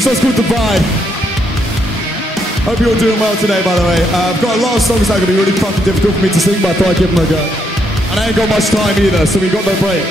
This one's called Divide. Hope you're doing well today, by the way. Uh, I've got a lot of songs that are going to be really fucking difficult for me to sing, but I thought I'd give them a go. And I ain't got much time either, so we got no break.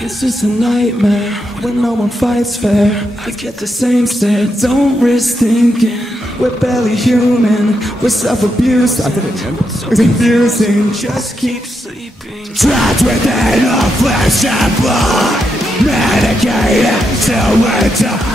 It's just a nightmare when no one fights fair. I get the same stare, don't risk thinking. We're barely human, we're self-abused. I did it again. It's confusing, just keep sleeping. Trapped within a flesh and blood Medicated till we're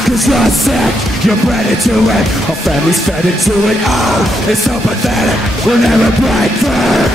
Cause you're sick, you're bred into it Our family's fed into it Oh, it's so pathetic We'll never break through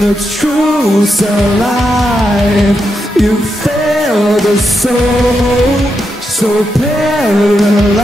The truth's alive. You fail the soul, so paralyzed.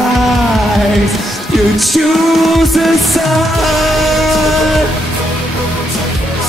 You choose a side.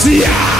Choose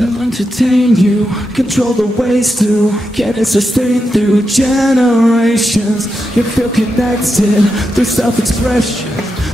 They'll entertain you, control the ways to get it sustained through generations. You feel connected through self-expression.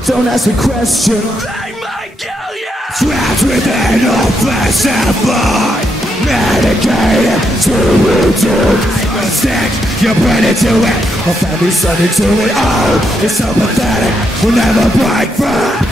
Don't ask a question. They might kill you. Trapped within a flesh and blood Medicated to routine Sick, you're bred into it Our family's son into it Oh, it's so pathetic We'll never break free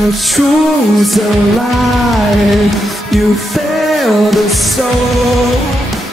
The truth's alive. You fail the soul,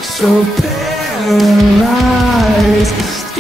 so paralyzed.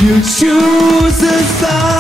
You choose the side.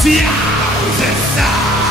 Choose a side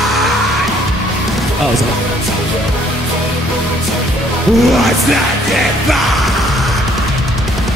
was it. What's that divide?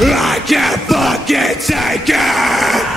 I can't fucking take it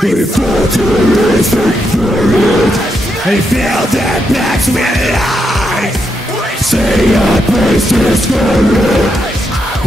We fall to everything for it They fill their backs with lies Say a place score it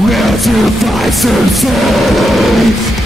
Where to find some souls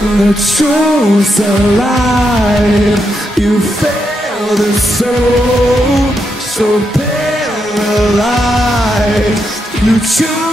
The truth's alive. You fail the soul, so paralyzed. You choose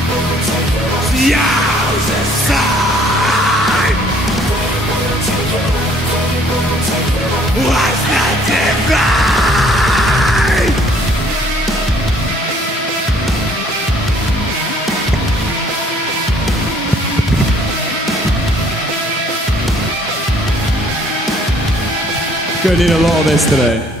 Gonna need a lot of this today.